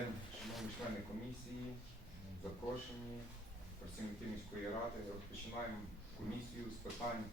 день, шановні члени комісії, запрошені, працівники міської ради. Розпочинаємо комісію з питань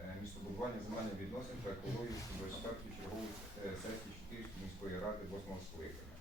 е, містобудування земельних відносин та екології щодо четвертої чергової е, сесії Чотирської міської ради 8 скликання.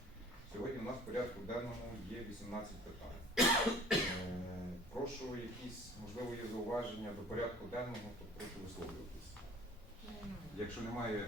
Сьогодні у нас в порядку денному є 18 питань. Е, Прошу якісь, можливо, є зауваження до порядку денного, то прошу висловлюватися. Якщо немає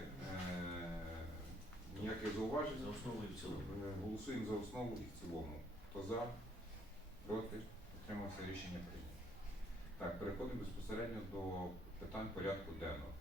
ніяких зауважень, За основу і в цілому. Е, Голосуємо за основу і в цілому. Хто за, проти, утримався рішення прийнято. Так, переходимо безпосередньо до питань порядку денного.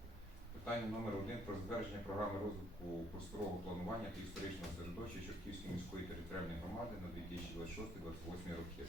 Питання номер один про затвердження програми розвитку просторового планування та історичного середовища Чортківської міської територіальної громади на 2026-2028 роки.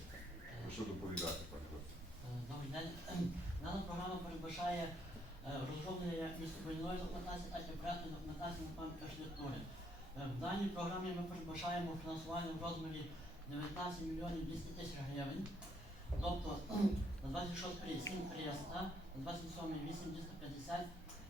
Прошу доповідати, пане. Е, Добрий день. Дана програма передбачає розроблення містобудівної документації та і проектної документації на пам'ять архітектури. Е, В даній програмі ми передбачаємо фінансування в розмірі 19 мільйонів 200 тисяч гривень. Тобто на 26 рік 7 300, на 27 8 250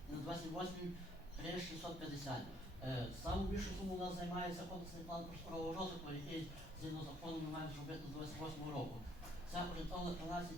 і на 28 3 650. Е, Саму більшу суму у нас займається комплексний план просторового розвитку, який згідно закону ми маємо зробити з 28 року. Це орієнтовно 13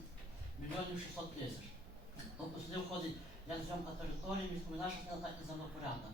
мільйонів 600 тисяч. Тобто сюди входить як зйомка території, міськоміна частина, так і землепорядна.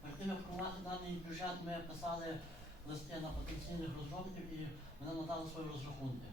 Перед тим, як формувати даний бюджет, ми писали листи на потенційних розробників і вони надали свої розрахунки.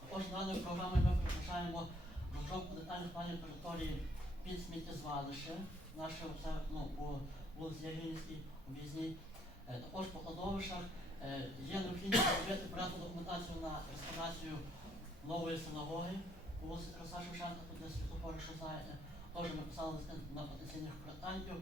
Також даною програмою ми передбачаємо розробку детальних планів території під сміттєзвалище, наше ну, по вулиці Ягинській, об'їзній. Е, Також по кладовищах е, є необхідність зробити проектну документацію на реставрацію нової синагоги Тараса Шевченка, тут де світлофори, що знаєте. Теж ми писали листи на потенційних проєктантів.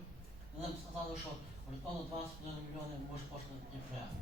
Вони сказали, що орієнтовно 20 мільйони може коштувати проєкт.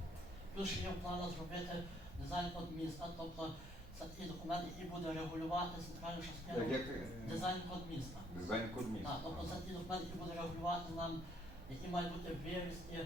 Плюс ще є в планах зробити дизайн код міста, тобто такий документ, який буде регулювати центральну частину як е, дизайн код міста. дизайн код міста? Так, тобто це ті документи, які буде регулювати нам, які мають бути вивіски,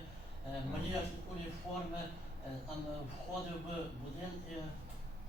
е, малі архітектурні форми, е, там е, входи в будинки,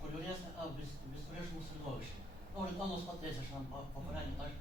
кольористика в іс- в історичному середовищі. Ну, орієнтовно 100 тисяч нам по- попередньо е,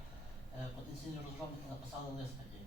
потенційні розробники написали лист такий.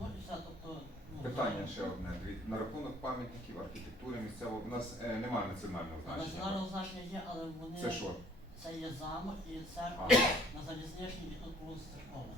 Ну і все, тобто... ну, Питання ще одне. На рахунок пам'ятників архітектури місцевого. У нас е, немає національного значення. Національного значення є, але вони... Це що? Це є замок і церква Ага. на залізничній і тут вулиці Церковна.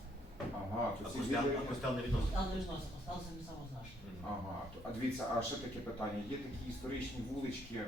Ага, А то ці дві- не. Там сталося місцевого значення. Ага, то- а дивіться, а ще таке питання. Є такі історичні вулички,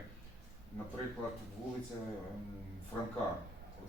наприклад, вулиця ем, Франка.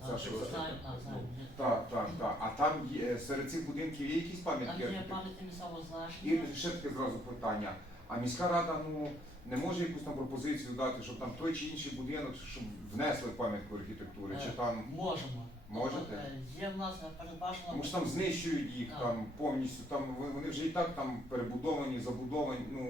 Знаю, так, знаю. Так, так, так. А там є, серед цих будинків є якісь Там пам'ятки є архітектури? пам'ятки місцевого значення. І ще таке зразу питання. А міська рада ну не може якусь там пропозицію дати, щоб там той чи інший будинок, щоб внесли пам'ятку архітектури, чи Е, там Можемо. Можете? Е, Є в нас е, передбачено. тому що там знищують їх Так. там повністю. Там ви- вони вже і так там перебудовані, забудовані. Ну,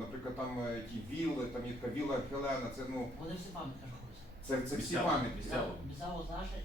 наприклад, там е, ті вілли, там є така вілла Хелена. Це ну Вони всі пам'ятки. Це, це всі пам'ятки.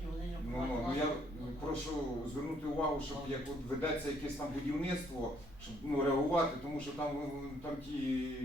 і вони є Ну, ну, ну я Ну, прошу звернути увагу, щоб як от ведеться якесь там будівництво, щоб ну реагувати, тому що там ну, там ті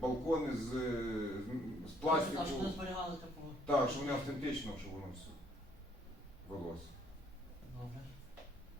балкони з, з Так, що пластику. вони зберігали типу. Так, що вони автентично, щоб воно все велося. Добре.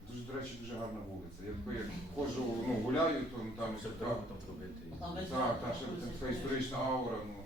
Дуже, до речі, дуже гарна вулиця. Я тако, як ходжу, ну, гуляю, то там Все така, треба там зробити. Ну, там так, так, ще така історична аура. Ну.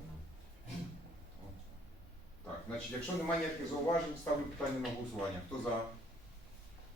Значить, якщо немає ніяких зауважень, ставлю питання на голосування. Хто за?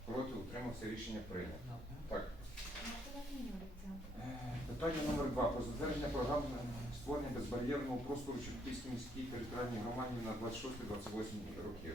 Проти, утримався, рішення прийнято. Так, Е, Питання номер два про затвердження програми створення безбар'єрного простору Чортківській міській територіальній громаді на 26-28 роки.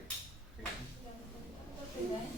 Добрий день.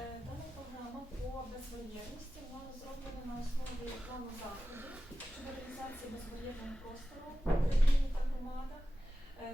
Е, Дана програма по безбар'єрності вона розроблена на основі плану заходів щодо реалізації безбар'єрного простору в Україні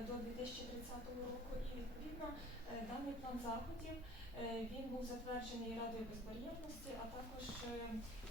до 2030 року. І відповідно е, даний план заходів е, він був затверджений Радою безбар'єрності, а також е,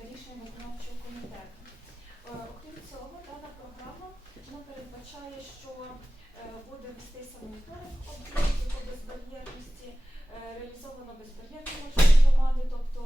рішенням виконавчого комітету. Е, Окрім цього, дана програма вона передбачає, що е, буде вестися моніторинг об'єктів по безбар'єрності, е, реалізовано безбар'єрні маршрути громади, тобто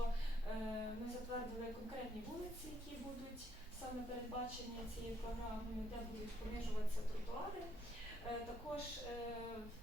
е, ми затвердили конкретні вулиці, які будуть саме передбачені цією програмою, де будуть понижуватися тротуари. Е, Також е,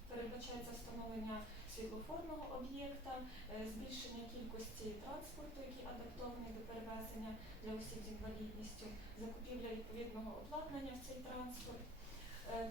передбачається встановлення світлофорного об'єкта, е, збільшення кількості транспорту, який адаптований до перевезення для осіб з інвалідністю, закупівля відповідного обладнання в цей транспорт.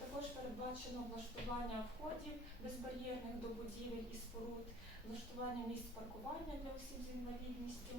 Також передбачено влаштування входів безбар'єрних до будівель і споруд, влаштування місць паркування для осіб з інвалідністю.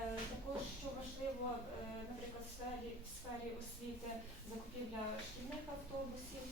Е, Також, що важливо, е, наприклад, в сфері, в сфері освіти закупівля шкільних автобусів,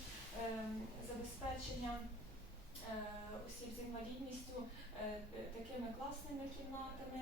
е, забезпечення осіб з інвалідністю такими класними кімнатами,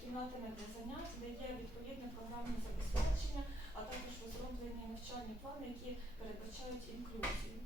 кімнатами для занять, де є відповідне програмне забезпечення, а також розроблені навчальні плани, які передбачають інклюзію.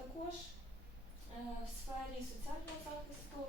Також в сфері соціального захисту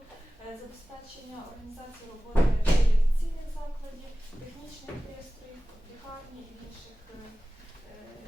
забезпечення організації роботи реабілітаційних закладів, технічних пристроїв, лікарні і в інших, е, е,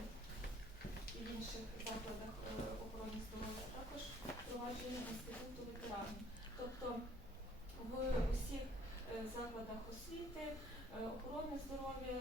і в інших закладах е, охорони здоров'я, також впровадження інституту ветеранів. Тобто в усіх закладах освіти, охорони здоров'я,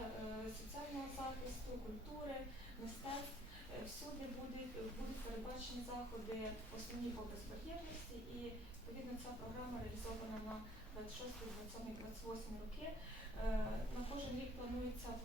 соціального захисту, культури, мистецтв всюди будуть, будуть передбачені заходи основні по безбар'єрності і відповідно ця програма реалізована на 26, 27, 28 роки. Е, На кожен рік планується е,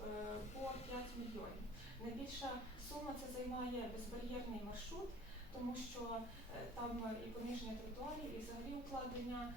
по 5 мільйонів. Найбільша сума це займає безбар'єрний маршрут, тому що е, там і пониження тротуарів, і взагалі укладення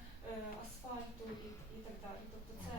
асфальту і, і так далі. Тобто це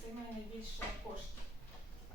займає найбільше коштів.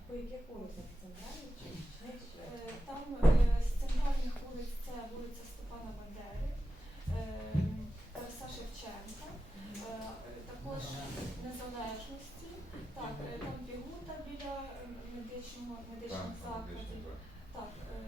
По яких вулицях центральних чи Е, Там також Незалежності, так, е, там Бігута біля медичного, медичних закладів. Так, е,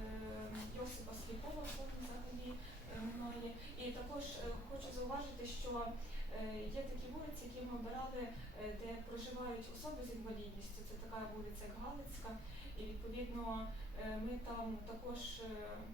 Йосипа Сліпова тут взагалі е, немає. І також е, хочу зауважити, що є такі вулиці, які ми обирали, де проживають особи з інвалідністю. Це така вулиця як Галицька. І відповідно ми там також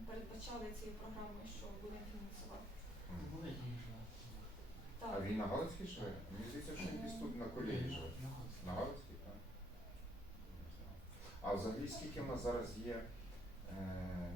передбачали цією програмою, що будемо фінансувати. А він на Галицькій живе? Мені здається, що він десь тут на колії живе. На Галицькій, так? Не знаю. А взагалі скільки в нас зараз є, е,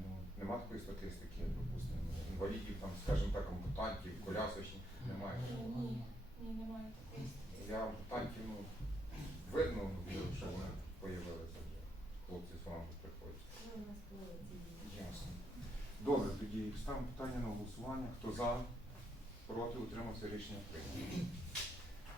ну, нема такої статистики, допустимо, інвалідів, там, скажімо так, ампутантів, колясочних, немає. Ні. ні, немає такої. Я ампутантів, ну, видно, що вони появилися вже. Хлопці з вами приходять. Ну, у нас були ці Ясно. Добре, тоді ставимо питання на голосування. Хто за, проти, утримався рішення прийнято.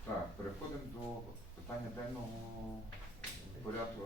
Так, переходимо до питання денного порядку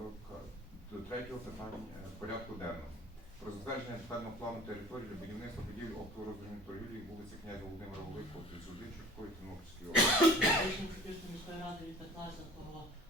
до третього питання е, порядку денного. Про затвердження детального плану території для будівництва будівель оптово-роздрібної торгівлі вулиці князя Володимира Великого, Трисуди, Чорткої, Тернопільської області. Міської ради від 15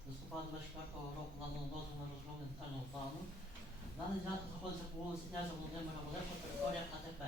листопада 24 року надано дозвіл на розроблення детального плану. Дана ділянка знаходиться по вулиці князя Володимира Великого, територія АТП.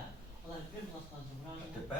Олег, будь ласка, зображення? АТП?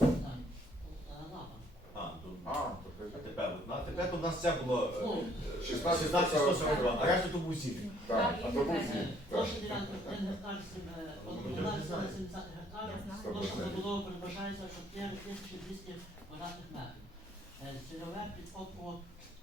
Е, Лапа. А, то А, то кажи. АТП. от На АТП то в нас це було Ну, е, 16 142, а решта то був. Так, а то був звіт. Е, Площа ділянки 1 гектар 70 гектарів. Площа забудови передбачається 4200 квадратних метрів. Е, Цільове під опо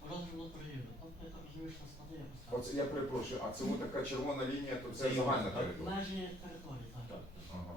розгляду торгівлі. Тобто, я так розумію, що склади я поставив. Оце я перепрошую, а це така червона лінія, то це загальна так. територія. Межі території, так. Так. Ага.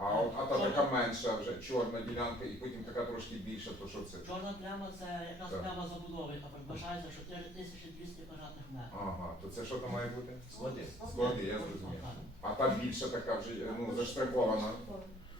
А, от, а та така менша вже чорна ділянка і потім така трошки більша, то що це? Чорна пляма це якраз Так. пляма забудови, яка передбачається 4200 квадратних метрів. Ага, то це що там має бути? Склади. Склади, я зрозумів. А та більша така вже ну, заштрихована.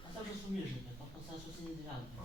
А це вже суміжники, тобто це сусідні ділянки. А.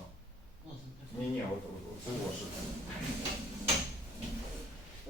Ну, це Ні, ні, от, от, от це во.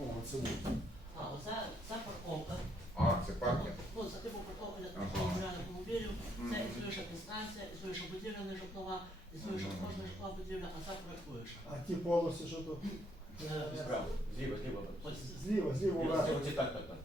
О, це во. А, оце це парковка. А, це паркінг. Ну, це типу для Ага. автомобільних автомобілів. Це існуюча дистанція, існуюча будівля не житлова, існуюча кожна житлова будівля, а це проєктуюча. А ті полоси, що тут? Е, Справа. Зліва, зліва. Ось Зліва, зліва, Зліва, вверх. так, так, так.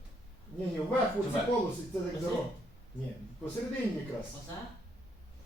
Ні, ні, вверх оці вверх? полоси, це як Оці? дорога. Ні, посередині якраз. оце.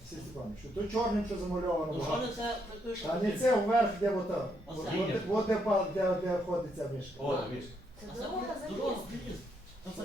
Василь Степанович, що то чорним, що замальовано. Ну, що багато. не це проєктуюча Та не це вверх, де ота. Оце. От, от, от де, па- де, де ходиться мішка. О, віж. Це дорога за дорога містом. під'їзд. Тобто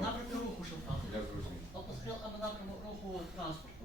напрямки руху, що вказує. Я зрозумів. Тобто стріл або напрямок руху транспорту.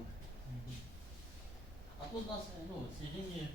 А тут у нас ну, ці лінії.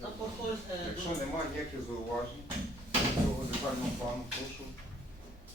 Там проходить, е, Якщо немає ніяких зауважень до цього детального плану, прошу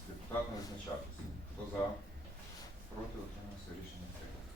депутатам визначатися. Хто за, проти, утримався рішення прийнято.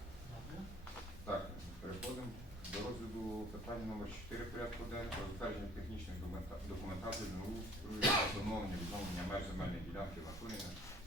до розгляду питання номер 4 порядку денного про затвердження технічних документа- документацій землеустрою та встановлення відновлення меж земельної ділянки в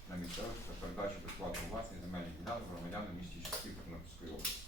на- місцевості та передачу безплатно власні земельних ділянок громадянам в місті Чортків Тернопільської області.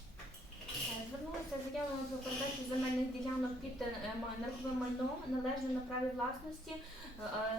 Е, Звернулися заявами про передачу земельних ділянок під е, ма- нерухомим майном належним на праві власності е,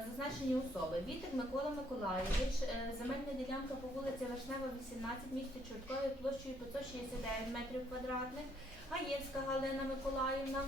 зазначені особи. Вітик Микола Миколаєвич, земельна ділянка по вулиці Вишнева, 18, місті Чорткові, площею 569 метрів квадратних. Гаєцька Галина Миколаївна,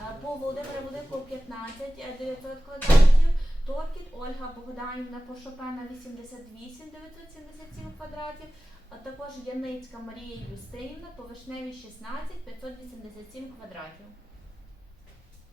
е, по Володимира Великого 15, е, 900 квадратів. Торкіт Ольга Богданівна по Шопена 88, 977 квадратів а також Яницька Марія Юстинівна по Вишневій 16, 587 квадратів.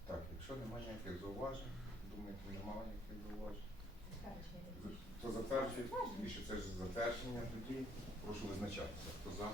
Так, якщо немає ніяких зауважень, думаєте, немає ніяких зауважень. Затвердження. Хто затверджує, більше це ж затвердження, тоді прошу визначатися. Хто за,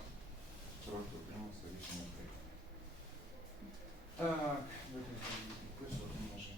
проти, утримався, рішення прийнято. Так, може.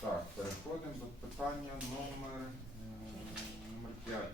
Так, переходимо до питання номер, е, номер 5.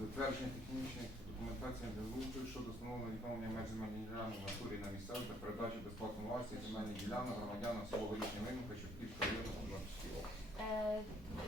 Затвердження технічних документацій землеустрою щодо встановлення відновлення меж земельних ділянок в натурі на місцеві та передачі безплатної власності земельних ділянок громадянам село Горішня Винника, Чортківського району Тернопільської області.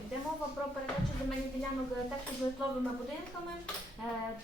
Йде мова про передачу земельних ділянок е, також житловими будинками е,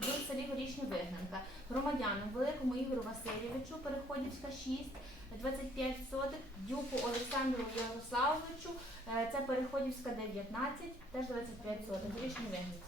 в селі Горішня Вигнанка. Громадянам Великому Ігору Васильовичу, Переходівська 6, 25 сотих, Дюку Олександру Ярославовичу, е, це Переходівська 19, теж 25 сотих, Горішня Вигнанська.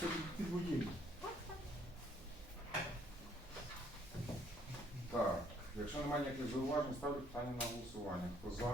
Це, під будівлю. Так, якщо немає ніяких зауважень, ставлю питання на голосування. Хто за?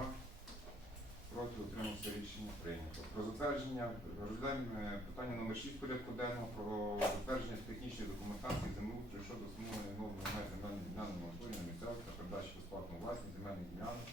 Проти утримався рішення прийнято. Про затвердження розглядаємо е, питання номер 6 порядку денного про затвердження технічної документації землеустрою щодо встановлення нового земельних ділянок на натурі на місцевих та передачі безплатно власні земельних ділянок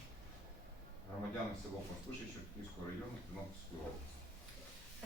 громадянам село Пастуші Чортківського району Тернопільської області.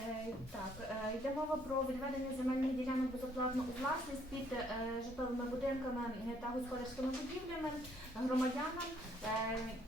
Е, Так, е, йде мова про відведення земельних ділянок безоплатно у власність під е, житловими будинками та господарськими будівлями громадянам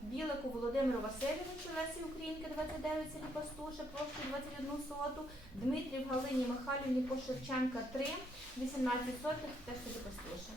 Білику Володимиру Васильовичу Лесі Українки 29 селі Пастуше, площу 21 соту, Дмитрів Галині Михайлівні по Шевченка 3, 18 сотих теж селі Пастуше.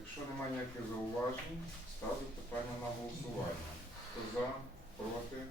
Якщо немає ніяких зауважень, ставлю питання на голосування. Хто за, проти,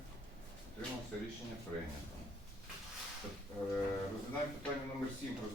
утримався рішення прийнято. Е, Розглядаємо питання номер 7 про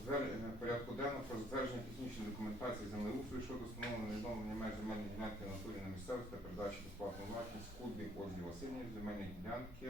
порядку денного про затвердження технічної документації землеустрою щодо встановлення відновлення меж земельної ділянки на на місцевості та передачі безплатної власність Кудбі Ользі Васильівні земельної ділянки,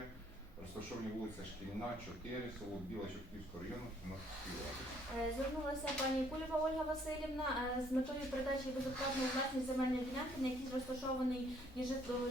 розташовані вулиця Шкільна, 4, село Біла Чортківського району, Тернопільської області. Е, Звернулася пані Кулєва Ольга Васильівна е, з метою передачі безоплатної власність земельної ділянки, на якій розташований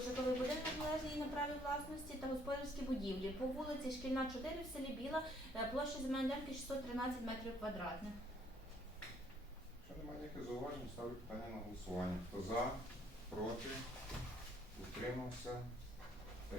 житловий будинок належний на праві власності та господарські будівлі по вулиці Шкільна 4 в селі Біла, е, площа земельної ділянки 613 метрів квадратних. Якщо немає ніяких зауважень, ставлю питання на голосування. Хто за, проти, утримався,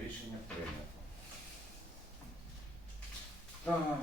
рішення прийнято. Так, е,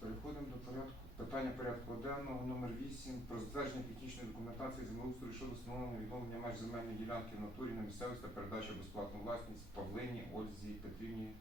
переходимо до порядку питання порядку денного номер 8 про затвердження технічної документації землеустрою щодо встановлення відновлення меж земельної ділянки в натурі на місцевості та передачі в безплатну власність Павлині Ользі Петрівні.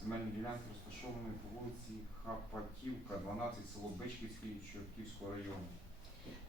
Земельні ділянки розташованої по вулиці Хапатівка, 12, село Бичківський, Чортківського району.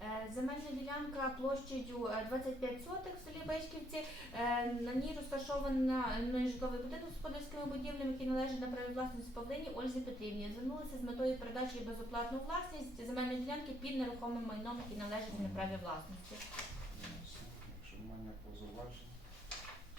Е, Земельна ділянка площею е, 25 сотих в селі Бешківці. Е, На ній розташований житловий будинок з господарськими будівлями, який належить на праві власності Павлині Ользі Петрівні. Звернулися з метою передачі безоплатну власність земельної ділянки під нерухомим майном, який належить на праві власності. Якщо немає ніякого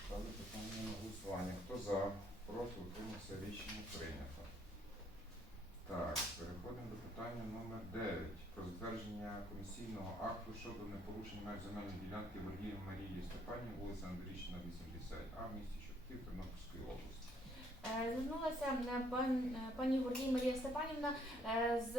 ставлю питання на голосування. Хто за, проти, утримався, рішення прийнято. Так, переходимо до питання номер 9 про затвердження комісійного акту щодо непорушень меж земельної ділянки Вергії Марії Степанів, вулиця Андрійщина, 80А, в місті Чортків, Тернопільської області. Е, Звернулася е, пан- е, пані Гордій Марія Степанівна з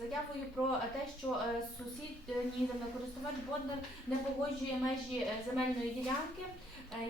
заявою про те, що сусідній землекористувач Боднар не погоджує межі земельної ділянки,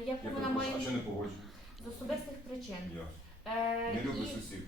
яку Я вона перепрошую, а має що не з особистих причин. Я Е, не люблю і- сусід.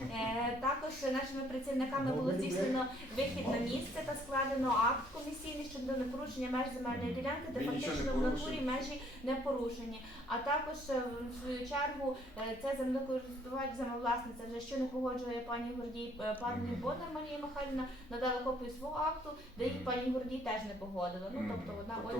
Е, Також нашими працівниками було здійснено вихід на місце та складено акт комісійний щодо непорушення меж земельної ділянки, де фактично в натурі межі не порушені. А також е, в свою чергу е, це землекористувач, землевласниця вже що не погоджує пані Гордій, пані Мгм. Марія Михайлівна надала копію свого акту, де її пані Гордій теж не погодила. Ну тобто одна Тобто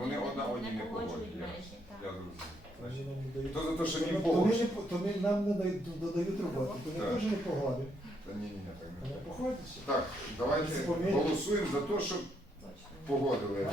одній не- погоджують, межі. Вони нам не дають. То за те, що То він ми- погоджує. то ми- То ми нам не дають, додають роботу, то вони Так. теж не погоди. Та ні, ні, ні, так не не треба. походиться. Так, давайте Спомінь. голосуємо за те, щоб погодили.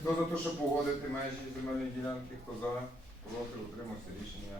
Хто за те, щоб погодити межі земельної ділянки, хто за, проти, утримався рішення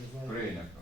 Не знаю. прийнято.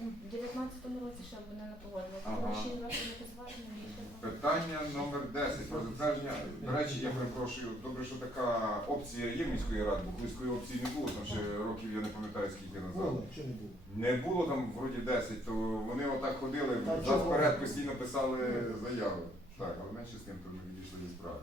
В 19-му році ще вони не погодили. Ага. Тому ще років не позвали, не більше. Питання номер 10 про затвердження. До речі, я перепрошую, добре, що така опція є в міської ради, бо колись опції не було, там ще років я не пам'ятаю скільки назад. Було, чи не було? Не було там вроді 10, то вони отак ходили, Та за чого? вперед постійно писали заяви. Так, але менше з тим, то ми відійшли від справи.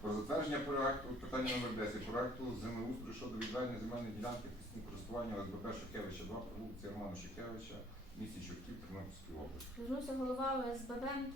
Про затвердження проекту, питання номер 10, проекту землеустрою щодо віддання земельної ділянки постійного користування ОСББ Шухевича 2 по вулиці Романа Шухевича, місті Чортків, Тернопільської області. Звернувся голова ОСББ е,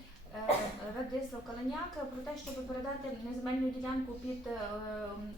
Радислав Калиняк про те, щоб передати земельну ділянку під е,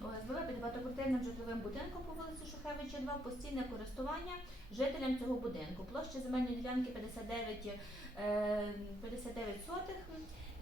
ОСББ під багатоквартирним житловим будинком по вулиці Шухевича 2 постійне користування жителям цього будинку. Площа земельної ділянки 59, е, 59 сотих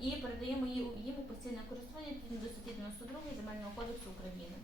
і передаємо їм у постійне користування до статті 92 Земельного кодексу України.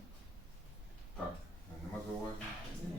Так, нема зауважень.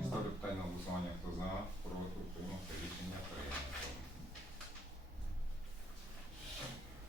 Ставлю питання на голосування, хто за, проти, утримався, рішення прийнято.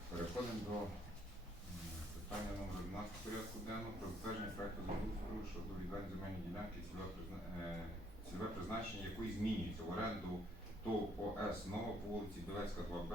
Переходимо до питання номер 11 порядку денного про затвердження проекту землеустрою щодо відведення земельної ділянки цільове е, призначення якої змінюється в оренду ТОВ ОС Нова по вулиці Білецька 2Б,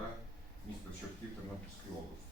місто Чортків, Тернопільської області.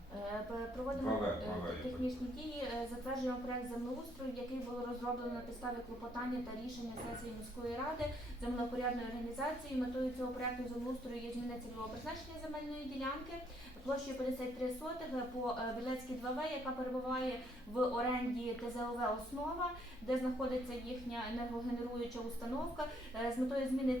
Е, Проводимо е, технічні дії, е, затверджуємо проект землеустрою, який було розроблено на підставі клопотання та рішення сесії міської ради землепорядної організації. Метою цього проекту землеустрою є зміна цільового призначення земельної ділянки площею 53 сотих по Білецькій 2В, яка перебуває в оренді ТЗОВ Основа, де знаходиться їхня енергогенеруюча установка з метою зміни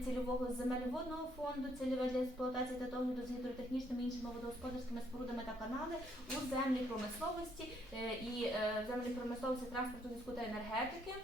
цільового земель водного фонду, цільове для експлуатації та догляду з гідротехнічними іншими водогосподарськими спорудами та канали у землі промисловості е, і е, землі промисловості транспорту зв'язку та енергетики,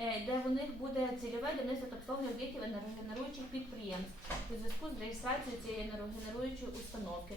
е, де у них буде цільове для та об'єктів енергогенеруючих підприємств у зв'язку з реєстрацією цієї енергогенеруючої установки.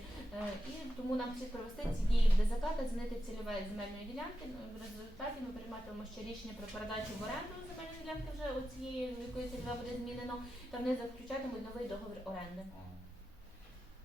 І тому нам слід провести ці дії в ДЗК та змінити цільове земельної ділянки. Ну, В результаті ми прийматимемо ще рішення про передачу в оренду земельної ділянки вже оцієї, в якої цільове буде змінено, та вони заключатимуть новий договір оренди.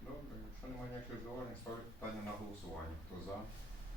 Добре, якщо немає ніяких зауважень, ставлю питання на голосування. Хто за,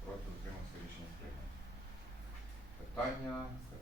проти, утримався, рішення прийнято. Питання, е,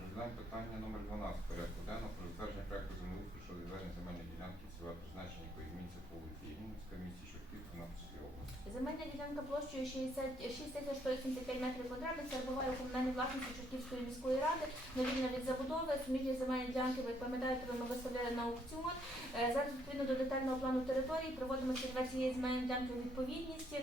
розглядаємо питання номер 12 порядку денного про затвердження проекту землеустрою щодо відведення земельної ділянки, цільове призначення, якої зміниться по вулиці Рівненська, в місті Чортків, Тернопільської області. Земельна ділянка площею 66 тисяч 185 метрів квадратних перебуває у комунальній власності Чортківської міської ради, невільна від забудови. Суміжні земельні ділянки, ви пам'ятаєте, ми виставляли на аукціон. Е, Зараз відповідно до детального плану території проводимо цієї земельної ділянки у відповідність,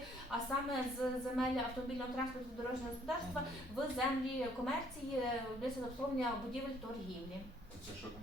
а саме з земель автомобільного транспорту дорожнього господарства в землі комерції е, обслуговування будівель торгівлі. Це що там?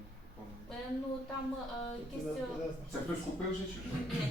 Е, Ну там е, якісь е, Це хтось купив вже чи що?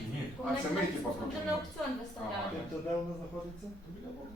ні, А, це ми, типа, пропонуємо. на аукціон виставляли. Тобто де вона знаходиться?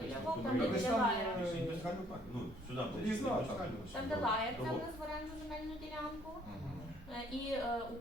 Біля Вовка, Ну, не біля там, Лая. Ну, сюди, Об'їзна, десь, так. Там де лає, десь, це в нас в оренду земельну ділянку. Мгм. Е, І е, у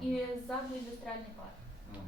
і ззаду індустріальний парк. Мгм.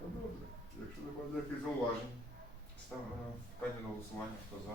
Ну, Добре. Якщо немає ніяких зауважень, ставимо питання на голосування, хто за,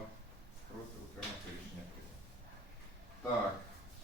проти, утримався, рішення прийнято. Так,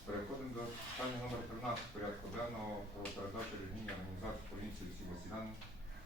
переходимо до питання номер 13 порядку денного про передачу релігійній організації поліції Олексій Василян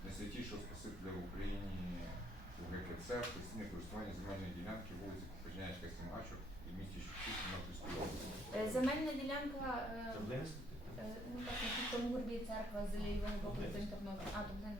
найсвятішого Спасителя в Україні у ГКЦ, постійне користування земельної ділянки вулиці Купежняцька, 7 і в місті Шевчук, Тернопільської області. Е, Земельна ділянка, е, е, ну так, там горбі церква з лівого боку з. А, тут не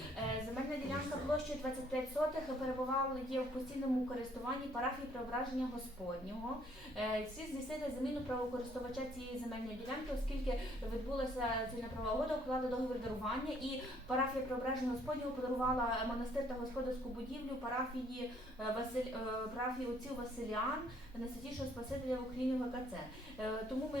ділянка площею 25 сотих перебувала є в постійному користуванні парафії преображення Господнього. Е, Всі здійснити заміну правокористувача цієї земельної ділянки, оскільки відбулася цільна права угода, уклали договір дарування і парафія преображення Господнього подарувала монастир та господарську будівлю парафії е, Василь е, парафії отців Василіан найсвятішого Спасителя в Україні ГКЦ. Е, Тому ми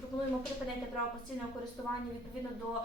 пропонуємо припинити право постійного користування відповідно до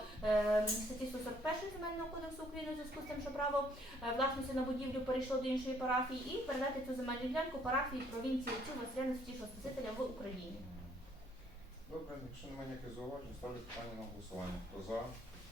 статті 141 Земельного кодексу України зв'язку з тим, що право е, власності на будівлю перейшло до іншої парафії, і передати цю земельну ділянку парафії провінції Цю Василя Святішого Спасителя в Україні. Добре, якщо немає ніяких зауважень, ставлю питання на голосування. Хто за,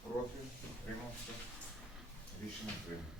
проти, утримався? Рішення прийнято.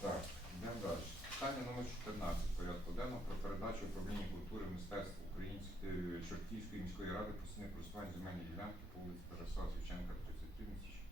Так, йдемо далі. Питання номер 14 порядку денного про передачу управління культури мистецтв Української Чортківської міської ради постійне користування земельної ділянки по вулиці Тараса Свяченка, 33,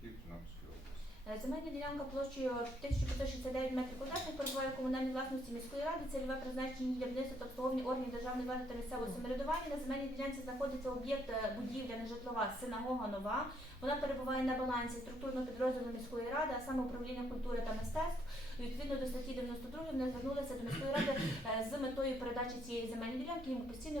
Тернопільської області. Е, Земельна ділянка площею 1569 метрів квадратних перебуває в комунальній власності міської ради. Цільове призначення для будівництва та обслуговування органів державної влади та місцевого самоврядування. На земельній ділянці знаходиться об'єкт е, будівля нежитлова синагога нова. Вона перебуває на балансі структурного підрозділу міської ради, а саме управління культури та мистецтв. Відповідно до статті 92 вони звернулися до міської ради е, з метою передачі цієї земельної ділянки йому постійне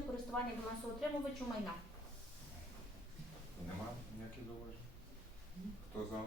користування балансоутримувачу майна. Нема ніяких зауважень? Хто за?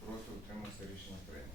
Проти утримався рішення прийнято.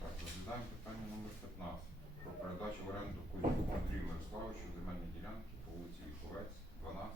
Так, розглядаємо питання номер 15 про передачу в оренду Кузьму Андрію Мирославовичу земельні ділянки по вулиці Віховець, 12,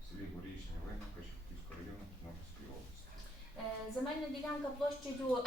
в селі Горішня Винника, Шевківського району Тернопільської області. Е, Земельна ділянка площею е,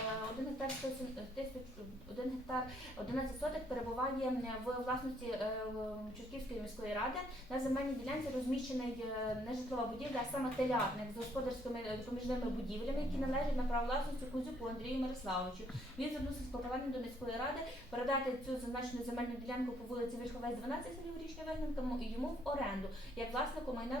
1 гектар 100 тисяч 1 гектар 11 соток перебуває е, в власності е, в Чортківської міської ради. На земельній ділянці розміщений е, нежитлова будівля, а саме телятник з господарськими е, допоміжними будівлями, які належать на право власності Кузюку Андрію Мирославовичу. Він звернувся з попаданням до міської ради передати цю зазначену земельну ділянку по вулиці Вишковець 12 селі Горішня Вигнанка йому в оренду як власнику майна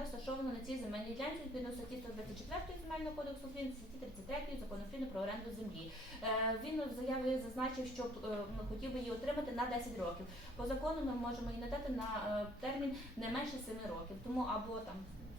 розташовано на цій земельній ділянці відповідно статті 124 земельного кодексу України, статті 33 закону України про оренду землі. Е, Він в заяві зазначив, що е, хотів би її отримати на 10 років. По закону ми можемо її надати на е, термін не менше 7 років. Тому або там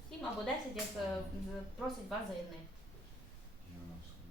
7, або 10, як просить вас заявник.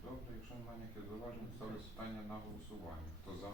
Добре, якщо немає ніяких зауважень, ставлю питання на голосування. Хто за?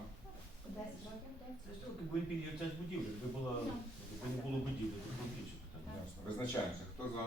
10 років, 10. Це ж тільки бо це ж будівля. Якби не було будівлі, то було інше питання. Визначаємося. Хто за?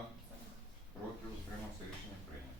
Проти утримався рішення прийнято.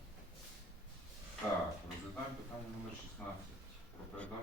Так, розглядаємо питання номер 16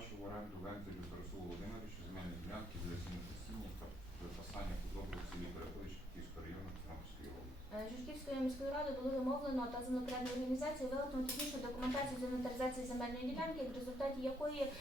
про в оренду Вензелю Тарасу Володимировичу земельної ділянки для сінокосіння та випасання худоби у селі Перепилищ Київського району Тернопільської області. Е, Журківською міською радою було вимовлено та землепорядної організації виготовлено технічну документацію з інвентаризації земельної ділянки, в результаті якої е,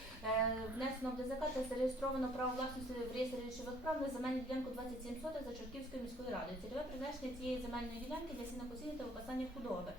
внесено в ДЗК та зареєстровано право власності в реєстрі речових прав на земельну ділянку 27 соток за Чортківською міською радою. Цільове призначення цієї земельної ділянки для сінокосіння та випасання худоби.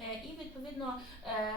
Е, І відповідно е,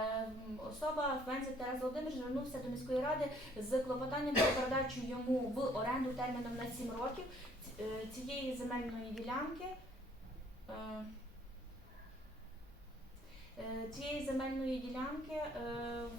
особа Фензик Тарас Володимир звернувся до міської ради з клопотанням про передачу йому в оренду терміном на 7 років е, цієї земельної ділянки. Цієї земельної ділянки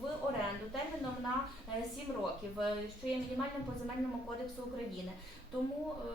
в оренду терміном на 7 років, що є мінімальним по земельному кодексу України. Тому е,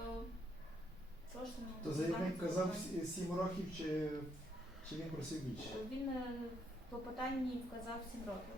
прошу ну, То заявник казав 7 років чи, чи він просив більше? він е, по питанні вказав 7 років.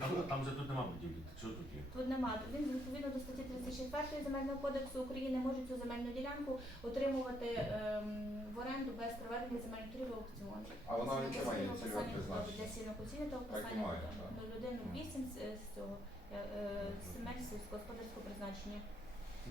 Там, там же тут нема будівлі. Що тут є? Тут нема. Він відповідно до статті 34 земельного кодексу України може цю земельну ділянку отримувати ем, в оренду без проведення земельних торгів аукціону. А вона яке має цільове призначення? Для сінокосіння та Так і вписання має, так. до людини 8 з, з цього е, е, земель сільськогосподарського призначення.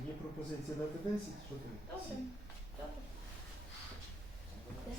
Є пропозиція дати 10, що ти? Добре, добре.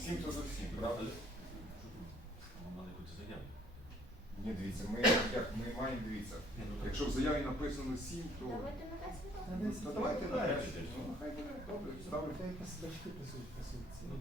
Сім то за всім, правда? Заяви. Ні, дивіться, ми як ми маємо дивіться. Ну, Якщо в заяві написано 7, то. Давайте на 10 На років. 10 То давайте на Давайте 10. десять. Ну, хай буде. Добре, ставлю. Присуть. Ну.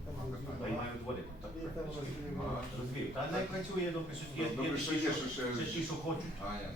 Та й маю двоє там, так? Там розуміють. А, Розвів. Та не працює, добре, що є. Добре, що є, що ще- Ще ті, що хочуть. А, я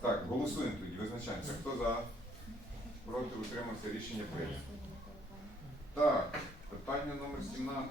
Так, голосуємо тоді, визначаємося. Хто за? Проти утримався рішення прийнято. Так, питання номер 17.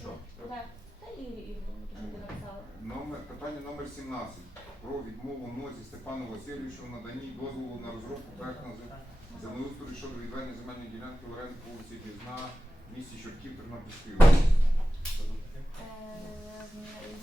Що? Так. Та і і ти написала. Номер, питання номер 17. Про відмову нозі Степану Васильовичу в наданні дозволу на розробку проекту зе- землеустрою щодо відведення земельної ділянки в оренду по вулиці Пізна в місті Чортків Тернопільської області. Е,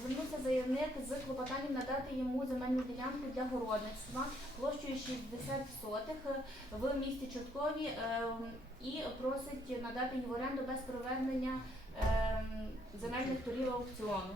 звернувся заявник з клопотанням надати йому земельну ділянку для городництва площею 60 сотих в місті Чорткові е, і просить надати її в оренду без проведення е, земельних торів аукціону.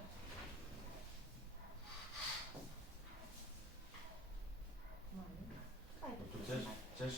Тобто це ж, це ж,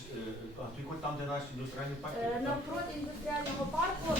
а ти хоч там, де наші індустріальні парки? Навпроти індустріального парку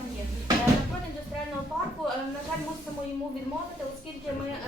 там є. Е, індустріального парку, е, на жаль, мусимо йому відмовити, оскільки ми е,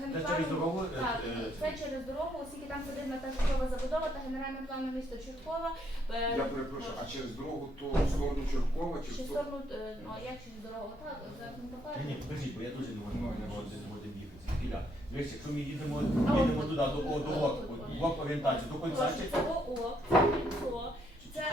Це через генпланом дорогу? так, е, це через дорогу, оскільки там садибна та житлова забудова та генеральним планом міста Чорткова. е, Я перепрошую, а через дорогу то в сторону Чорткова чи в Чи в сторону? е, ну а як через дорогу? Так, зараз не покажу. Ні, ні, бо я дуже не можу не я можу щось- не можу їхати. Звідкіля? Дивись, якщо ми їдемо, їдемо туди, до, до от, от. ВОК орієнтацію, до кінця чи Це ООК, це кільцо, це,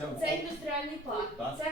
це це індустріальний парк, Так. це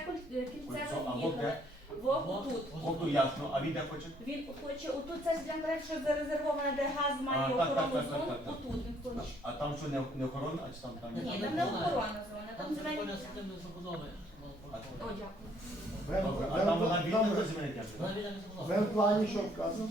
кільцеве а в'їхали. де? Тут. ВОК ясно, а він де хоче? Він хоче, отут це ж для мереж, що зарезервоване, де газ має А, так, так, так, так, зону, так, так. отут він хоче. А там що не, не охорона, а чи там там? Ні, Там не не охорона. зона, там системної. О, дякую. Добре, а там вона вільна до біля не в забудови. що вказано?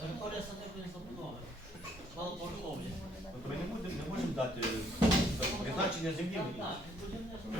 Територія садибної забудови. Малоповерхові. Тобто ми не будемо, не можемо дати е, призначення землі. Так, мені. так, будівництво.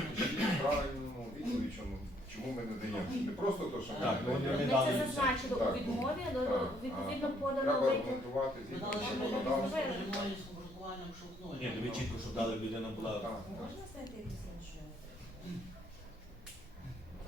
Правильно відповідь, чому, чому ми не даємо. Не просто то, що ми Так, не ну, даємо. не Ми дали це зазначили у відмові, але Так, відповідно подано Треба витяг. аргументувати згідно Вона лише законодавства. прямою з обґрунтуванням, що ну, Ні, ну ви чітко, щоб дали б людина була. Так, так. Можна знайти якусь іншу?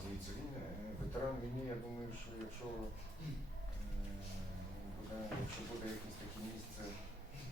Дивіться, він е, ветеран війни, я думаю, що якщо е, буде, якщо буде місце,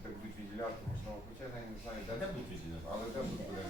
де будуть відділяти, можливо, хоча я не знаю, де Де будуть відділяти? але де тут буде,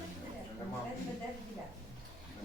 вже нема.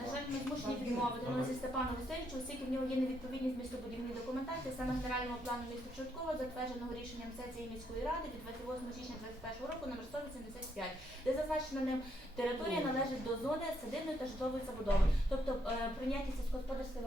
На жаль, ми змушені відмовити Нозі Степану Васильовичу, оскільки в нього є невідповідність містобудівній документації, саме генерального плану міста Чорткова, затвердженого рішенням сесії міської ради від 28 січня 2021 року номер 185, де зазначена ним територія належить до зони садибної та житлової забудови. Тобто е, прийняття сільськогосподарське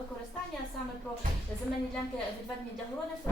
використання а саме про земельні ділянки відведені для городництва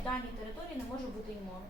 в даній території не може бути й мови.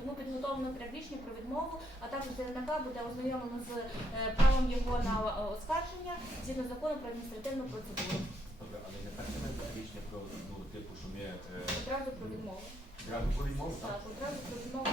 Тому підготовлено проект рішення про відмову, а також заявника буде ознайомлено з е, правом його на е, оскарження згідно закону про адміністративну процедуру. Добре, але не так не рішення про ну, типу, що ми е, Одразу про відмову. зразу по відмову, так? Так, одразу про відмову.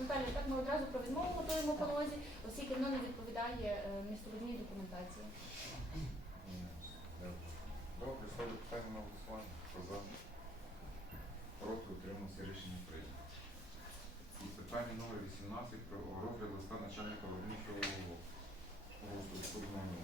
Е, так ми одразу про відмову готуємо по нозі, оскільки воно не відповідає е, документації. Добре, ставлю питання на голосування. Хто за? Проти утримався рішення питання номер 18 про розгляд листа начальника виробничого структурного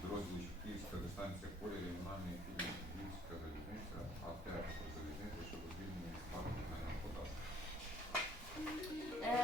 підрозділу Київська дистанція поля регіональної Київська залізниця АТ залізниця щодо звільнення від сплати комунального податку. Е,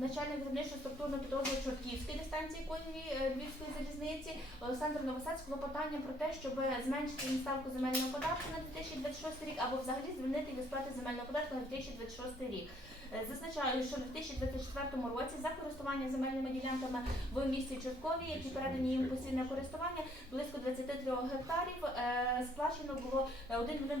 Начальник виробничого структурного підрозділу Чортківської дистанції колії е, Львівської залізниці Олександр Новосад з клопотанням про те, щоб зменшити ставку земельного податку на 2026 рік або взагалі звільнити від сплати земельного податку на 2026 рік. Е, Зазначаю, що в 2024 році за користування земельними ділянками в місті Чорткові, які передані їм постійне користування, близько 23 гектарів, е, сплачено було е, 1 мільйон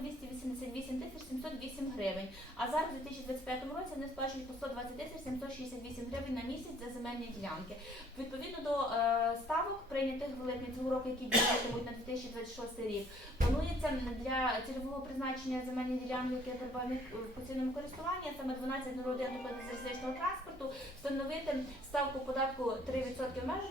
288 тисяч 708 гривень. А зараз у 2025 році вони сплачують по 120 тисяч 768 гривень на місяць за земельні ділянки. Відповідно до е, ставок, прийнятих в липні цього року, які діятимуть на 2026 рік, планується для цільового призначення земельних ділянок, які перебувають в постійному користуванні, саме 12 народних залізничного транспорту, встановити ставку податку 3% в межах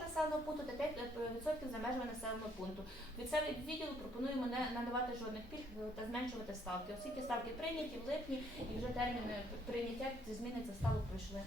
населеного пункту та 5% за межами населеного пункту. Від себе відділу пропонуємо не надавати жодних пільг е, та зменшувати ставки, оскільки ставки прийняті в липні і вже терміни прийняття зміни стало ставок пройшли.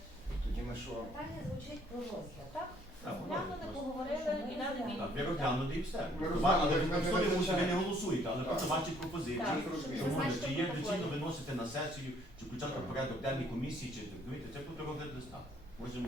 Тоді ми що? Питання звучить про розгляд. Так, глянули, поговорили і дали Так, відповідь. розглянули і все. Ми Але ви ми не ви не голосуєте, але просто ваші пропозиції. Так, Ми зрозуміли. Чи є доцільно виносити на сесію, чи включати в порядок денний комісії, чи розумієте, це буде розгляд листа. Можемо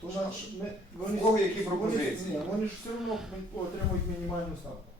То наш, ми, вони, В кого які вони- Ні, вони ж все одно отримують мінімальну ставку.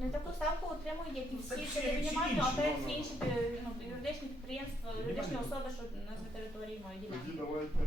Не таку ставку отримують, як і всі всі- це всі мінімально, а ну, всі ну. інші е, ну, юридичні підприємства, юридичні особи, що на території мають ділянки. Тоді давайте,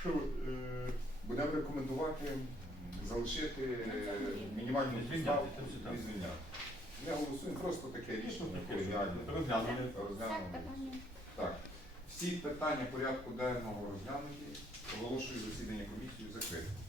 що е, будемо рекомендувати залишити мінімальну все і звільняти. Не голосуємо, просто таке рішення колегіальне. розглянули. Розглянули. Так, всі питання порядку денного розглянуті. Оголошую засідання комісії закритим.